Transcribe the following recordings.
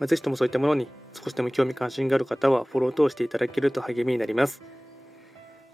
まあ、ぜひともそういったものに少しでも興味関心がある方はフォローを通していただけると励みになります。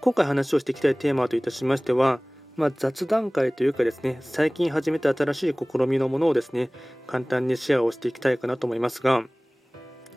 今回話をしていきたいテーマといたしましては、まあ、雑談会というかですね、最近始めた新しい試みのものをですね、簡単にシェアをしていきたいかなと思いますが、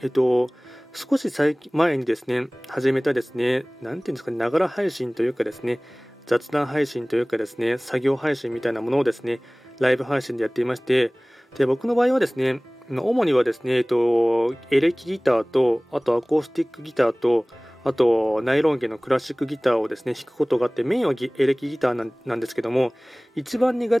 えっと、少し前にですね、始めたですね、なんていうんですかね、ながら配信というかですね、雑談配信というかですね、作業配信みたいなものをですね、ライブ配信でやっていまして、で僕の場合はですね、主にはですね、えっと、エレキギターと、あとアコースティックギターと、あとナイロン弦のクラシックギターをですね弾くことがあってメインはエレキギターなんですけども一番苦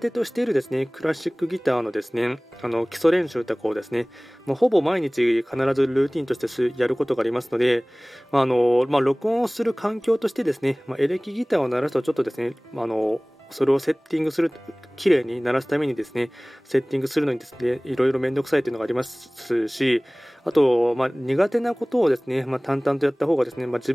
手としているですねクラシックギターのですねあの基礎練習とかをですねもうほぼ毎日必ずルーティンとしてやることがありますのであの、まあ、録音をする環境としてですね、ま、エレキギターを鳴らすとちょっとですねあのそれをセッティングする、綺麗に鳴らすためにですね、セッティングするのにですね、いろいろめんどくさいというのがありますし、あと、まあ、苦手なことをですね、まあ、淡々とやった方がですね、まあ、自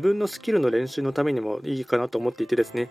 分のスキルの練習のためにもいいかなと思っていてですね、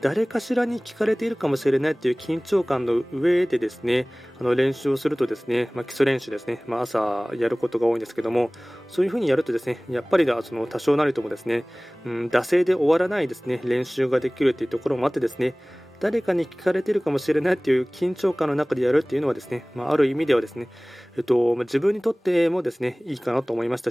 誰かしらに聞かれているかもしれないという緊張感の上でですね、あの練習をするとですね、ま基礎練習ですね、ま朝やることが多いんですけども、そういうふうにやるとですね、やっぱりだその多少なりともですね、うん、惰性で終わらないですね、練習ができるというところもあってですね、誰かに聞かれているかもしれないねっていう緊張感の中でやるっていうのはですね、まあ、ある意味ではですね、えっと、自分にとってもですね、いいかなと思いました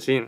し、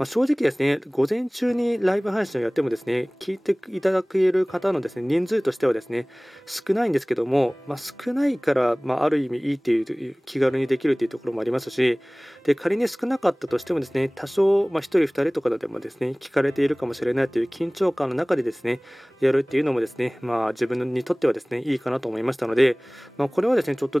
まあ、正直ですね、午前中にライブ配信をやってもですね、聞いていただける方のですね、人数としてはですね、少ないんですけども、まあ、少ないから、まあ、ある意味いいっていう気軽にできるというところもありますし、で仮に少なかったとしてもですね、多少、まあ、1人、2人とかでもですね、聞かれているかもしれないという緊張感の中でですね、やるっていうのもですね、まあ、自分にとってはですね、いいかなと思いましたので、まあ、これはですね、ちょっと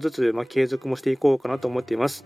ずつ、ま継続もしていこうかなと思っています。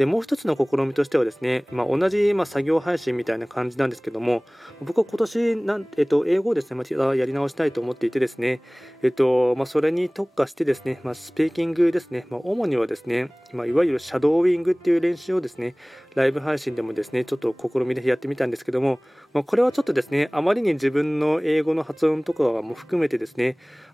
でもう一つの試みとしてはですね、まあ、同じま作業配信みたいな感じなんですけども僕は今年なん、えっと、英語をですね、またやり直したいと思っていてですね、えっとまあ、それに特化してですね、まあ、スピーキングですね、ま、主にはですね、まいわゆるシャドーイングっていう練習をですねライブ配信でもですねちょっと試みでやってみたんですけども、まこれはちょっとですねあまりに自分の英語の発音とかも含めてですね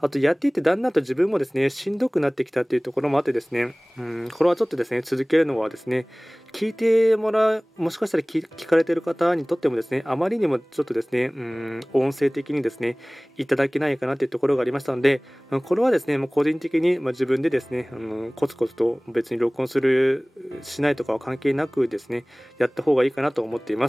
あとやっていてだんだんと自分もですねしんどくなってきたっていうところもあってですねうんこれはちょっとですね続けるのはですねね聞いてもらうもしかしたら聞かれてる方にとってもですねあまりにもちょっとですねうん音声的にですねいただけないかなというところがありましたのでこれはですねもう個人的にま自分でですねあのコツコツと別に録音するしないとかは関係なくですねやった方がいいかなと思っていま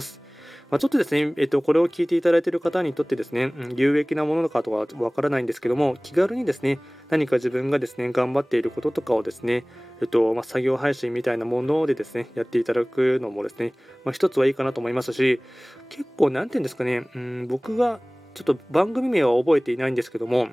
す。まあ、ちょっとですね、えっと、これを聞いていただいている方にとってですね、有益なものかとはわからないんですけども、気軽にですね、何か自分がですね、頑張っていることとかをですね、えっとまあ、作業配信みたいなものでですね、やっていただくのもですね、まあ、一つはいいかなと思いますし、結構、なんていうんですかね、うん、僕がちょっと番組名は覚えていないんですけども、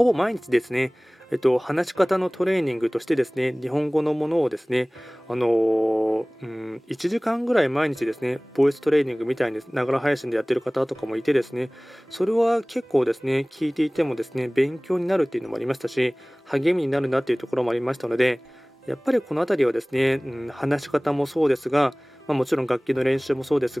ほぼ毎日ですね、えっと、話し方のトレーニングとしてですね、日本語のものをですね、あのー、うん、1時間ぐらい毎日ですね、ボイストレーニングみたいにながら配信でやってる方とかもいてですね、それは結構ですね、聞いていてもですね、勉強になるっていうのもありましたし、励みになるなっていうところもありましたので、やっぱりこの辺りはですね、うん、話し方もそうですが、まあ、もちろん楽器の練習もそうです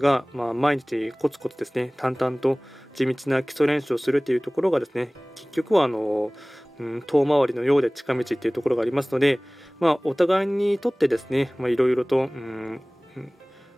が、まあ、毎日コツコツですね淡々と地道な基礎練習をするというところがですね結局はあのうん、遠回りのようで近道っていうところがありますので、まあ、お互いにとってですねいろいろと、うん、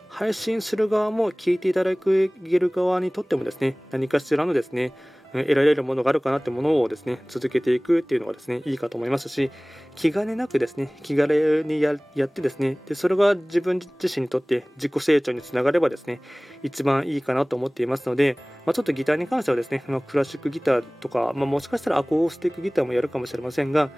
配信する側も聞いていただける側にとってもですね何かしらのですね得られるものがあるかなってものをですね続けていくっていうのがですねいいかと思いますし気兼ねなくですね気軽にやってですねでそれが自分自身にとって自己成長につながればですね一番いいかなと思っていますので、まあ、ちょっとギターに関してはですね、まあ、クラシックギターとか、まあ、もしかしたらアコースティックギターもやるかもしれませんが、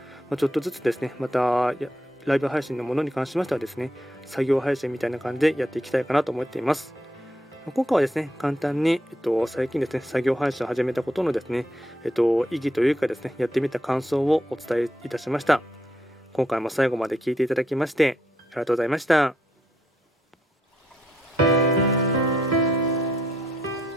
まちょっとずつですねまたライブ配信のものに関しましてはですね作業配信みたいな感じでやっていきたいかなと思っています。今回はですね、簡単に、えっと、最近ですね、作業配信を始めたことのですね、えっと、意義というかですね、やってみた感想をお伝えいたしました。今回も最後まで聞いていただきまして、ありがとうございました。